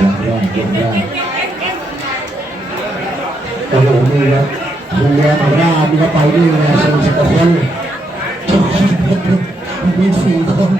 ยอดยอดยอดโอ้โหนี่ครับคุณแม่ของรามีก็ไปด้วยนะสมุทรสาครมีสี่คน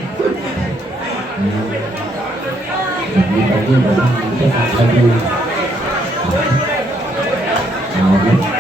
มีไปด้วยหดแล้วมีแค่อาชาดูเอาไหม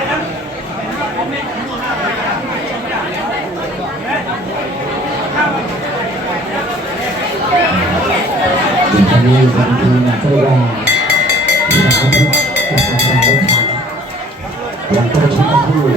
ทันเราต้องคิดกันพูด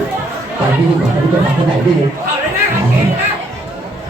ตอนนี้ผมจะทำที่ไหนดี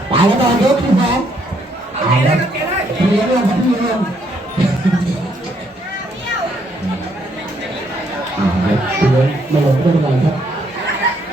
ไปแล้วตอนยกพี่แพงเอาแล้วพี่เลี้ยงเรื่องครับพี่เลี้ยงเอาครับพี่เลี้ยงไม่ลงไม่เป็นไรครับ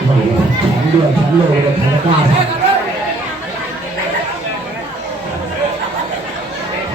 ไม่ลงแข็งด้วยแข็งโลเลยแข็งกล้าครับ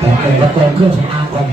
แต่ เป็นกระโปรงเครื่องสำอางก่อน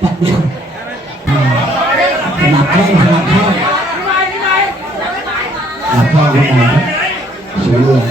แป๊บเดียวอืมหนักแข้งหนักแข้งหนักแข้งขึ้นมาครับสวยเลย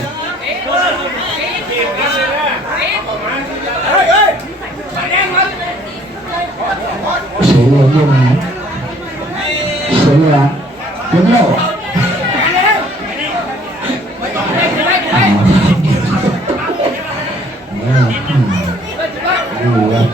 สวยเลยยังไงสวยเลยยังโลอ่าอืม ดูครับ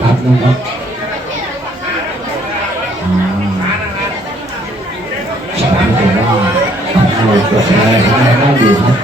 ครับนะครับอ่าสอนผมว่าเราจะใช้ได้ได้ดีครับ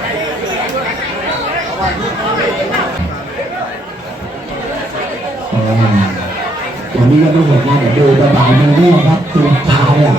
อ่าวันนี้ยังไม่เห็นนะเดี๋ยวดูระบายมันนี่ครับตัวตาเนี่ย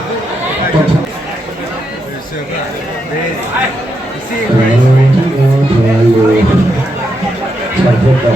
ใช่พวกเรา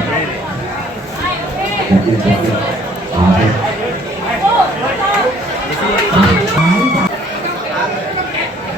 Jadi jadi ada.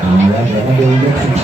Ada ada dulu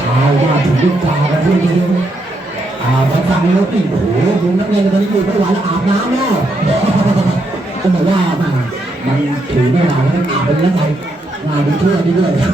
tahu ya dulu tahu kan dulu. อ่าพอฟังแล้วติโอ้โหดูนักเรียนตอนนี้อยู่ไม่ไหวแล้วอาบน้ำแล้วก็บอกว่ามันมันถือไม่ไหวแล้วมันอาบไปแล้วไงงานไปทั่วนี่ด้วยแล้ว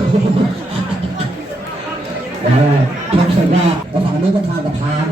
ทักเสร็จแล้วแล้วฝั่งนี้ก็ทานกับทาน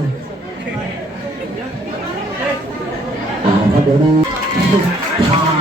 ดี๋ยวนี้ทาง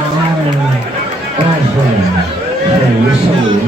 ได้ส่วนหรือสูง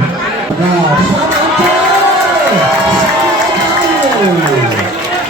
ก็สามเจ้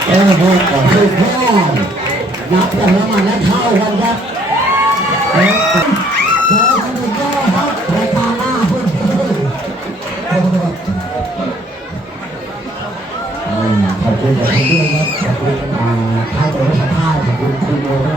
เออพวกของสุดยอดนับกันแล้วมันแล้วเท่ากันครับเออเกันสุดยอดครับรายการหน้าเพื่อนขอบคุณขอบคุณด้วยครับขอบคุณอ่าท้ายตัวสัมภาษณ์ขอบคุณคุณโม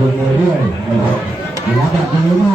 คุณโมด้วยนะครับแล้วแบบนี้ว่า